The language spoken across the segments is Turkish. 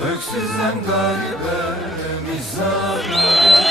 Öksüzden garibe mizana.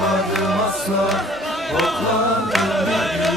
Bırakmadım asla Okladım beni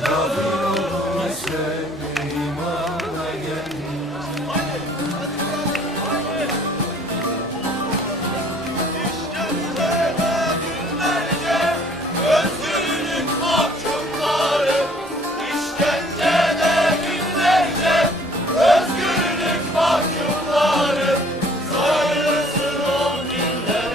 Dahil oldum mesleğe şey.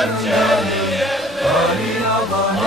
Pençeliye dönün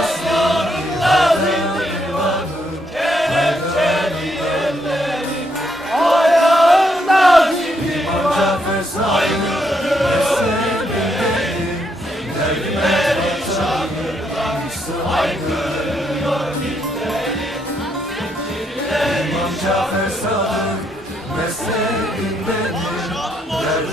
Aslanın lazımdır varı Kelepçeli ellerin Ayağın lazımdır varı Aykırı Aykırı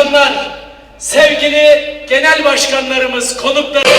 başkanlar, sevgili genel başkanlarımız, konuklarımız.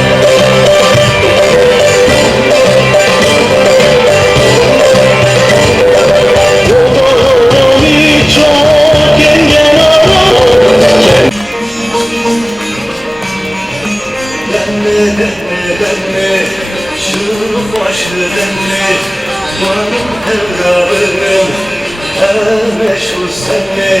Her meşhur senne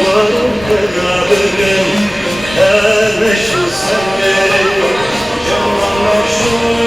Varım evladım Her meşhur senne Canan meşhur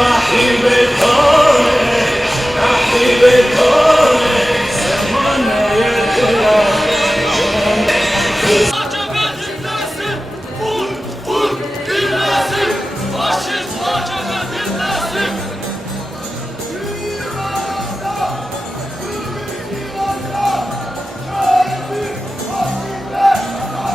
Ahibe tane Ahibe tane Zamaneye kırar Acaba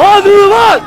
Hadi ulan!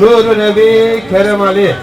Nuru Nebi Kerem Ali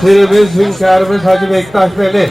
Pirimiz, hünkârımız Hacı Bektaş Veli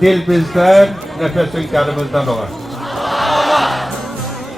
Dil bizden, nefes hünkârımızdan olan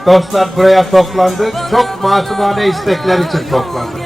Dostlar buraya toplandık, çok masumane istekler için toplandık.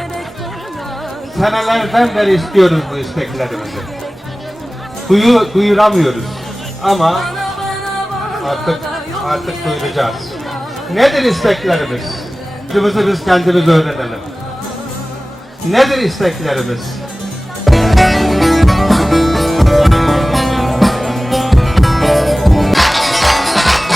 Senelerden beri istiyoruz bu isteklerimizi. Duyu, duyuramıyoruz ama artık artık duyuracağız. Nedir isteklerimiz? Kendimizi biz kendimiz öğrenelim. Nedir isteklerimiz?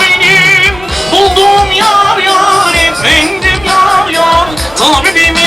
Benim Buldum yar yar Efendim yar yar Tabibim